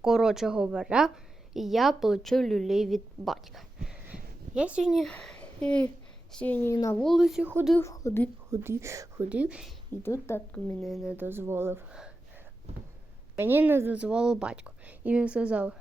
Коротше говоря, я отримав люлей від батька. Я сьогодні, е, сьогодні на вулиці ходив, ходив, ходив, ходив, і тут татко мене не дозволив. Мені не дозволив батько. І він сказав: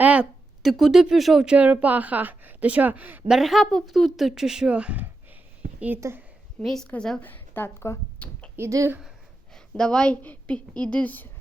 Е, ти куди пішов, черепаха? Ти що, берега поплутав чи що? І та, мій сказав, татко, іди, давай, пі, іди сюди.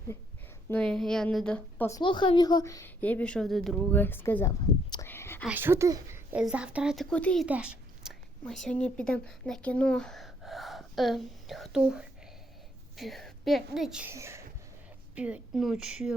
Ну, я- не послухав його, я пішов до друга, сказав. А що ти завтра ти куди йдеш? Ми сьогодні підемо на кіно. Е, хто п'ятнич, п'ятночі,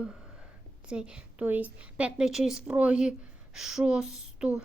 цей, то есть п'ятничі з проги шосту,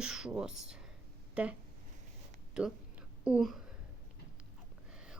шосте, то у,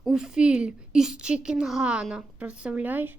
у фільм із Чікінгана, представляєш?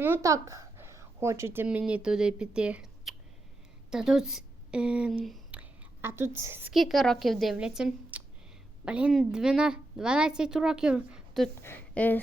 Ну так, хочете мені туди піти. Та тут. Ем, а тут скільки років дивляться? Блін, 12, 12 років тут. Е,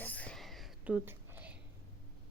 тут.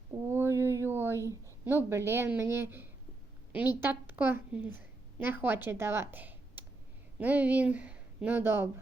Ой-ой-ой. Ну, блін, мені мій татко не хоче давати. Ну він, ну добре.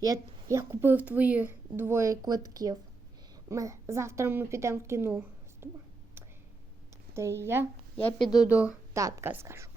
Я, я купив твої двоє квитків. Ми, завтра ми підемо в кіно. Та я, я піду до татка скажу.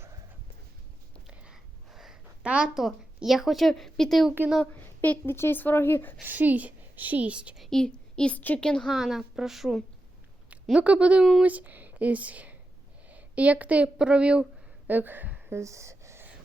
Тато, я хочу піти у кіно п'ятничий свороги 6, 6 і із Чикінгана, прошу. Ну-ка подивимось, як ти провів е, з,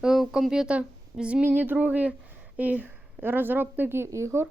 е, комп'ютер з міні други і розробників ігор.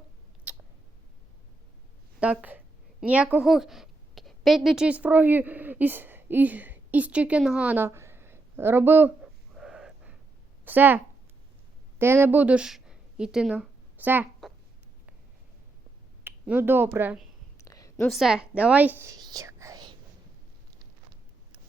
Так, ніякого п'ятничий свороги із, із, із Чикінгана. Робив все. Ти не будеш йти на все. Ну добре. Ну все, давай.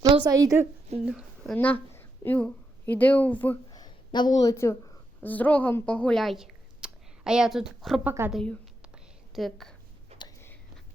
Ну все, йди на йди в, на вулицю з другом погуляй. А я тут хропака даю. Так.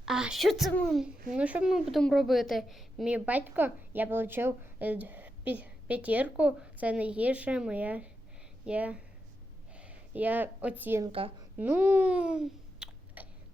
А що це ми? Ну що ми будемо робити? Мій батько, я отримав е, п'ятірку, це найгірша моя я, я оцінка. Ну,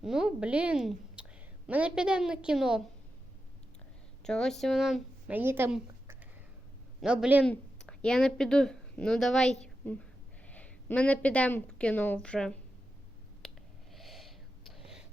ну, блін, ми не підемо на кіно. Чогось воно мені там. Ну, блін, я не піду. Ну давай. Ми не підемо в кіно вже.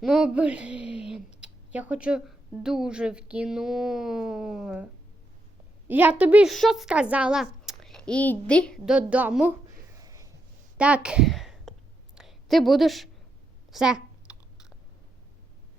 Ну, блін, я хочу дуже в кіно. Я тобі що сказала? Іди додому. Так. Ти будеш все.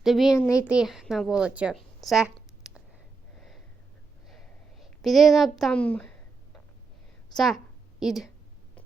Тобі не йти на вулицю. Все. Піди на там. Все. Іди.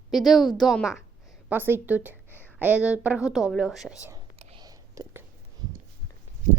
Піди вдома. Посидь тут. А я тут приготовлю щось. Так. М.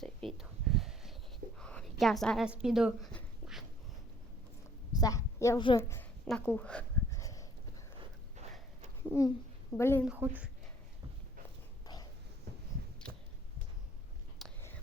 Це піду. Я зараз піду. Все, я вже на кухні. Блін, хочу.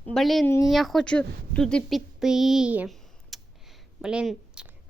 Блін, я хочу туди піти. Блін,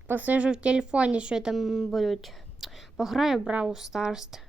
посижу в телефоні, що там будуть. Пограю в Brawl Stars.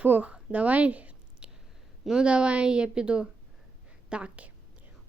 Фух, давай. Ну, давай я піду. Так.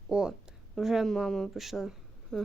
О, вже мама прийшла.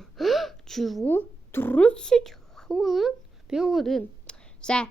Чого? 30 хвилин? Півгодин. Все.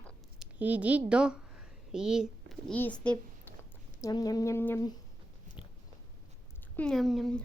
Йдіть до ї- їсти. Ням-ням-ням-ням. Ням-ням.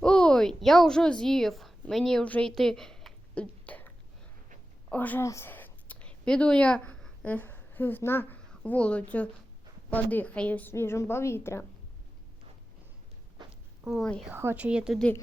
Ой, я вже з'їв. Мені вже йти. е, Уже с- піду я е, на вулицю подихаю свіжим повітрям. Ой, хочу я туди.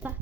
Так.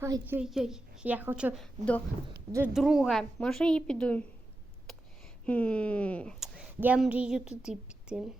Ай-яй-яй. Я хочу до, до друга. Може я піду? Я мрію туди піти.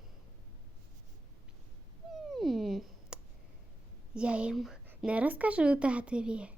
Я їм не розкажу татові.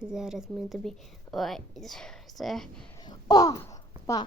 Зараз ми тобі. Ой, це. О! Па.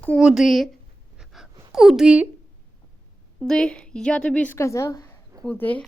Куди? Куди? Куди? Я тобі сказав. Куди?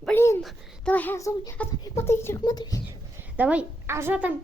Блін, давай разом, а тобі мотичок, мотичок. Давай, а що там?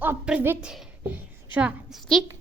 О, привіт. Що, стік?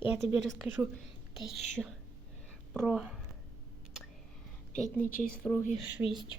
Я тобі розкажу дещо про п'ятничий спруги шість.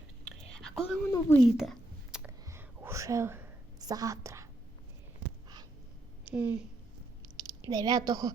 А коли воно вийде? Уже завтра. М, Дев'ятого.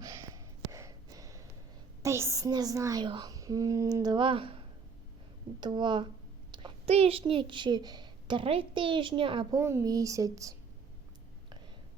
Десь не знаю. Два. Два тижні чи три тижні або місяць.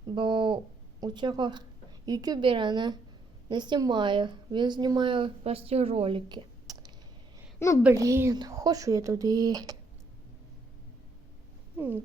Бо у цього ютубера не, не знімає. Він знімає прості ролики. Ну, блін, хочу я туди.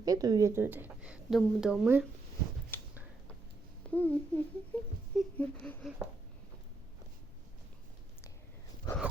Піду я туди. До доми.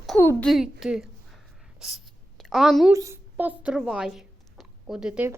Куди ти? А ну постривай. Куди ти?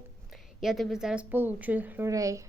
Я тобі зараз получу рей.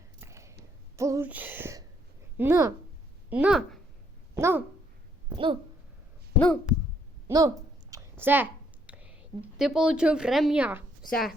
Получ. На. На. На. Ну. Ну. Ну. Все. Ти получив рем'я. Все.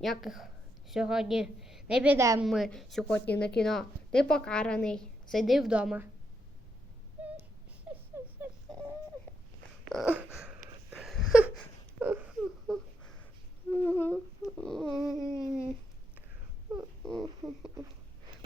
Ніяких сьогодні не підемо ми сьогодні на кіно. Ти покараний. Сиди вдома.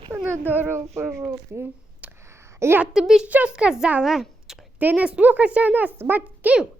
Мене дорого по жопі. Я тобі що сказала? Ти не слухайся нас, батьків.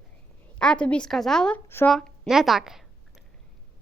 Я тобі сказала, що не так.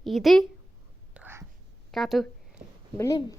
Іди. Кату. Блін.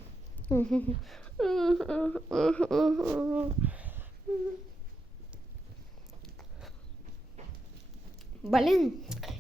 Блін,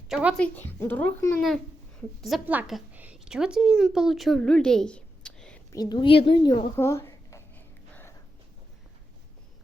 чого ти друг мене заплакав? Чого ти він получив люлей? Піду я до нього.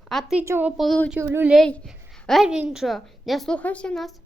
А ти чого получив люлей? А він що, не слухався нас?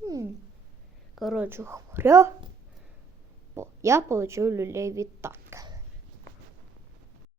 Хм. Коротше я получу люлей від так.